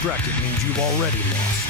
distracted means you've already lost.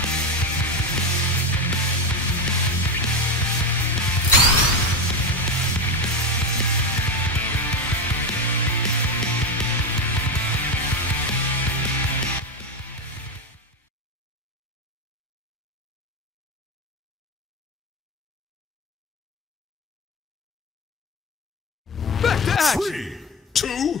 two,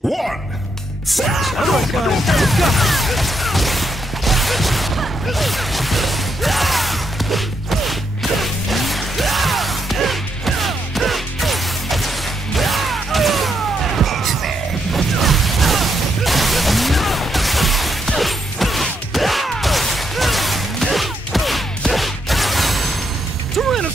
one. Fight! Oh my god.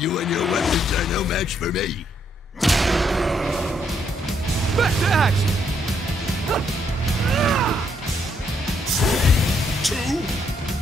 You and your weapons are no match for me. Back to action! Two,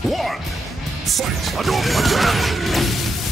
one, fight! I don't attack.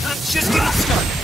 That's Just getting started.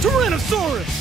Tyrannosaurus!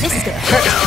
this is gonna hurt.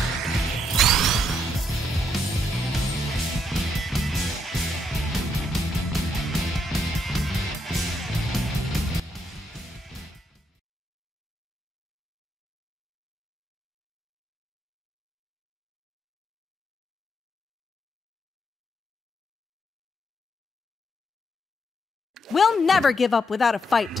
We'll never give up without a fight.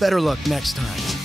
Better luck next time.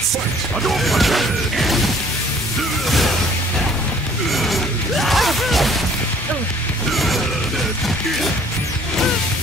Fight! Hadouken!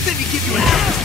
Let me give you a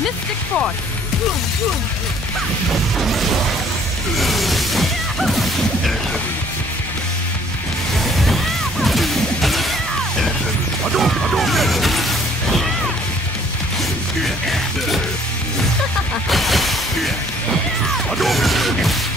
Mystic Force! Hadouken!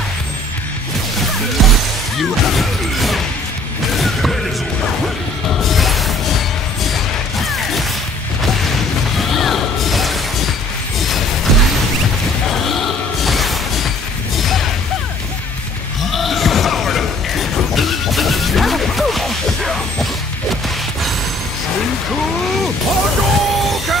Hadouken!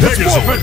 It's forfeit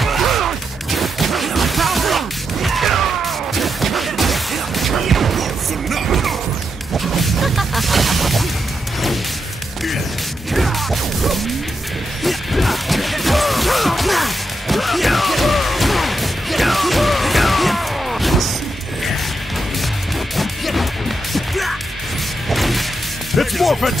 It's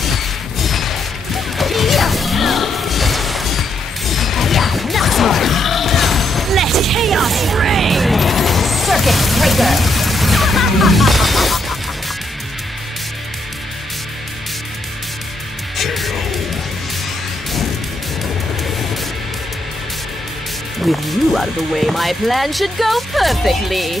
out of the way, my plan should go perfectly.